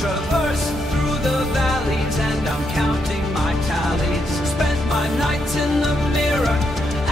traverse through the valleys and I'm counting my tallies. Spent my nights in the mirror,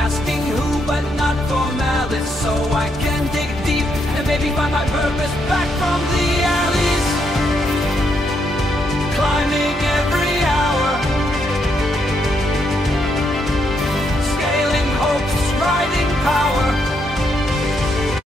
asking who but not for malice. So I can dig deep and maybe find my purpose back from the